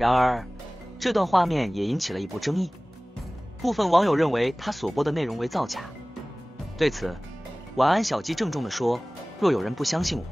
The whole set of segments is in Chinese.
然而，这段画面也引起了一波争议，部分网友认为他所播的内容为造假。对此，晚安小鸡郑重地说：“若有人不相信我，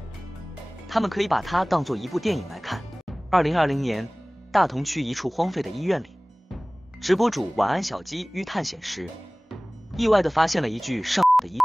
他们可以把它当做一部电影来看。”二零二零年，大同区一处荒废的医院里，直播主晚安小鸡于探险时，意外的发现了一具上的衣。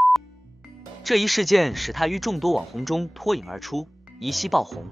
这一事件使他于众多网红中脱颖而出，一夕爆红。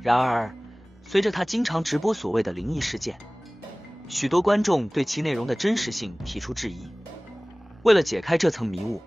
然而，随着他经常直播所谓的灵异事件，许多观众对其内容的真实性提出质疑。为了解开这层迷雾，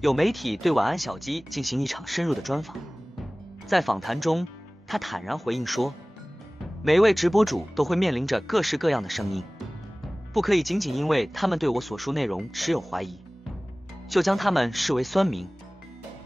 有媒体对晚安小鸡进行一场深入的专访。在访谈中，他坦然回应说，每位直播主都会面临着各式各样的声音，不可以仅仅因为他们对我所述内容持有怀疑。就将他们视为酸民，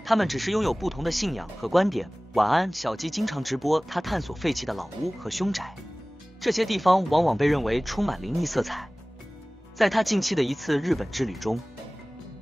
他们只是拥有不同的信仰和观点。晚安，小鸡经常直播他探索废弃的老屋和凶宅，这些地方往往被认为充满灵异色彩。在他近期的一次日本之旅中，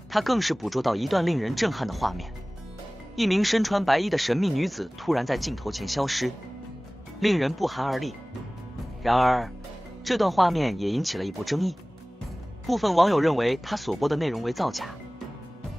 他更是捕捉到一段令人震撼的画面：一名身穿白衣的神秘女子突然在镜头前消失，令人不寒而栗。然而，这段画面也引起了一波争议，部分网友认为他所播的内容为造假。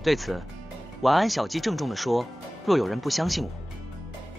对此，晚安小鸡郑重地说：“若有人不相信我，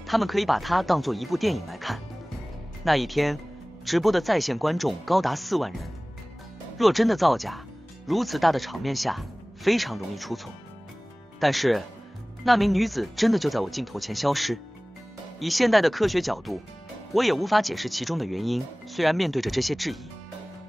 他们可以把它当做一部电影来看。”那一天，直播的在线观众高达四万人。若真的造假，如此大的场面下，非常容易出错。但是，那名女子真的就在我镜头前消失。以现代的科学角度，我也无法解释其中的原因。虽然面对着这些质疑，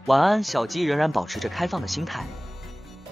晚安小鸡仍然保持着开放的心态。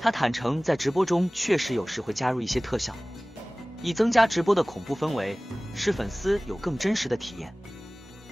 他坦诚，在直播中确实有时会加入一些特效，以增加直播的恐怖氛围，使粉丝有更真实的体验。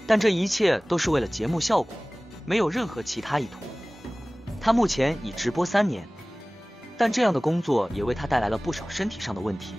但这一切都是为了节目效果，没有任何其他意图。他目前已直播三年，但这样的工作也为他带来了不少身体上的问题。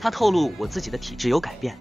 他透露：“我自己的体质有改变，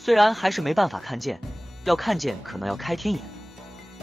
虽然还是没办法看见，要看见可能要开天眼。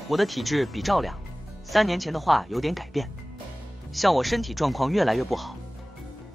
我的体质比照亮，三年前的话有点改变。”像我身体状况越来越不好，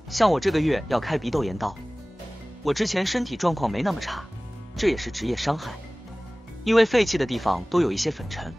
像我这个月要开鼻窦炎刀。我之前身体状况没那么差，这也是职业伤害，因为废弃的地方都有一些粉尘，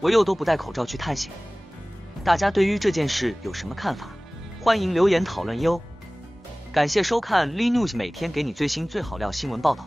我又都不戴口罩去探险。大家对于这件事有什么看法？欢迎留言讨论哟。感谢收看 Li News，每天给你最新最好料新闻报道。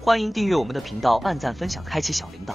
欢迎订阅我们的频道，按赞分享，开启小铃铛。